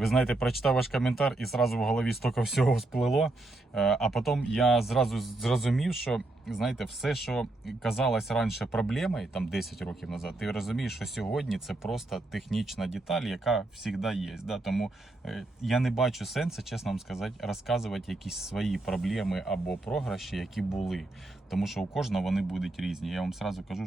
Ви знаєте, прочитав ваш коментар і зразу в голові стільки всього сплило. Е, А потім я зразу зрозумів, що знаєте, все, що казалось раніше проблемою, там 10 років назад, ти розумієш, що сьогодні це просто технічна деталь, яка завжди є. Да? Тому е, я не бачу сенсу, чесно вам сказати, розказувати якісь свої проблеми або програші, які були. Тому що у кожного вони будуть різні. Я вам сразу кажу,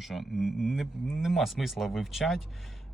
що не, нема смисла вивчати.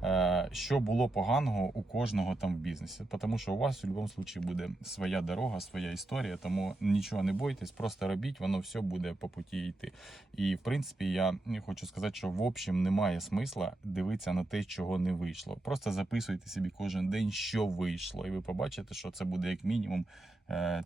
Е, Що було поганого у кожного там в бізнесі, тому що у вас в будь-якому випадку буде своя дорога, своя історія, тому нічого не бойтесь, просто робіть, воно все буде по путі йти. І в принципі, я хочу сказати, що в общем немає смисла дивитися на те, чого не вийшло. Просто записуйте собі кожен день, що вийшло, і ви побачите, що це буде як мінімум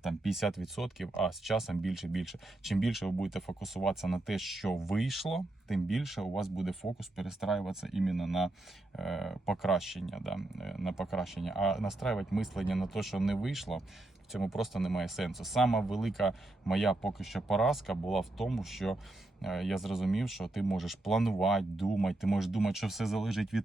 там 50%, а з часом більше більше. Чим більше ви будете фокусуватися на те, що вийшло, тим більше у вас буде фокус перестраюватися іменно на е, покращення. Да, е, на покращення. А настраювати мислення на те, що не вийшло. В цьому просто немає сенсу. Сама велика моя поки що поразка була в тому, що е, я зрозумів, що ти можеш планувати, думати, ти можеш думати, що все залежить від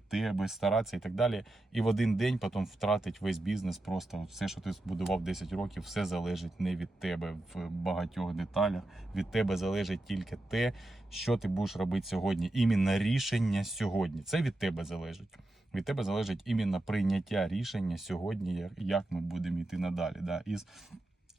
тебе, старатися і так далі. І в один день потім втратить весь бізнес. Просто все, що ти збудував 10 років, все залежить не від тебе в багатьох деталях. Від тебе залежить тільки те, що ти будеш робити сьогодні. Іменно рішення сьогодні. Це від тебе залежить. Від тебе залежить іменно прийняття рішення сьогодні, як, ми будемо йти надалі. Да? Із,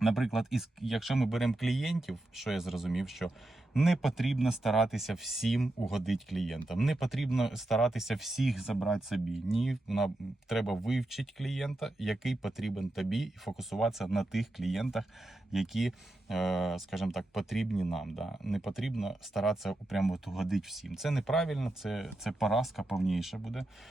наприклад, якщо ми беремо клієнтів, що я зрозумів, що не потрібно старатися всім угодити клієнтам, не потрібно старатися всіх забрати собі. Ні, на, треба вивчити клієнта, який потрібен тобі, і фокусуватися на тих клієнтах, які, е, скажімо так, потрібні нам. Да? Не потрібно старатися прямо угодити всім. Це неправильно, це, це поразка повніша буде.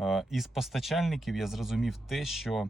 Е, Із постачальників я зрозумів те, що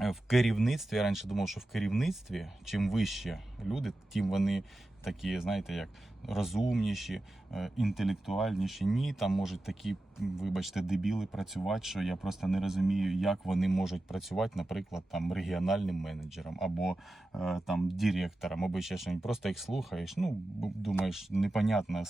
в керівництві я раніше думав, що в керівництві чим вище люди, тим вони такі, знаєте, як розумніші, е, інтелектуальніші. Ні, там можуть такі, вибачте, дебіли працювати, що я просто не розумію, як вони можуть працювати, наприклад, там регіональним менеджером або е, там директором, або ще щось. Просто їх слухаєш. Ну думаєш, непонятно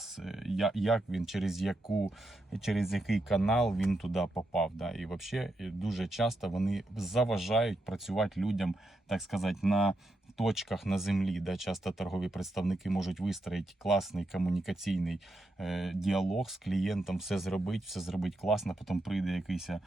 як він через яку через який канал він туди попав. Да? І взагалі дуже часто вони заважають працювати людям, так сказати, на точках на землі, де часто торгові представники можуть вистроїти класний комунікаційний е, діалог з клієнтом, все зробити, все зробити класно. Потім прийде якийсь е,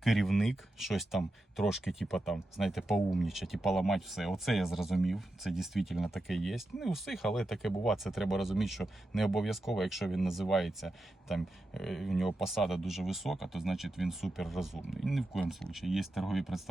керівник, щось там трошки, типа там, знаєте, поумнічать і поламати все. Оце я зрозумів. Це дійсно таке є. Не у всіх, але таке буває. Це треба розуміти, що не обов'язково, якщо він називається там е, у нього посада дуже висока, то значить він супер розумний. Ні в коєму случаї. Є торгові представники.